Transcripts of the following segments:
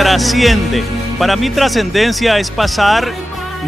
trasciende. Para mí trascendencia es pasar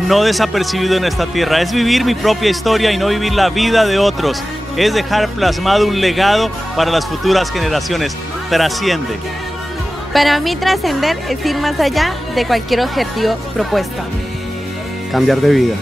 no desapercibido en esta tierra, es vivir mi propia historia y no vivir la vida de otros, es dejar plasmado un legado para las futuras generaciones, trasciende. Para mí trascender es ir más allá de cualquier objetivo propuesto. Cambiar de vida.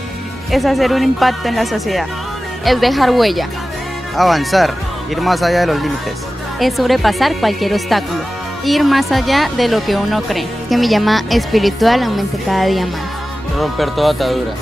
Es hacer un impacto en la sociedad. Es dejar huella. Avanzar, ir más allá de los límites. Es sobrepasar cualquier obstáculo. Ir más allá de lo que uno cree. Que mi llama espiritual aumente cada día más. Romper toda atadura.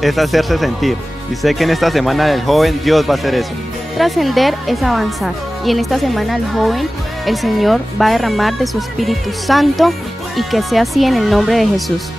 Es hacerse sentir. Y sé que en esta semana del joven Dios va a hacer eso. Trascender es avanzar. Y en esta semana del joven el Señor va a derramar de su Espíritu Santo y que sea así en el nombre de Jesús.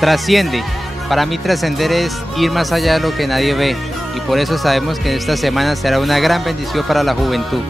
Trasciende. Para mí trascender es ir más allá de lo que nadie ve y por eso sabemos que esta semana será una gran bendición para la juventud.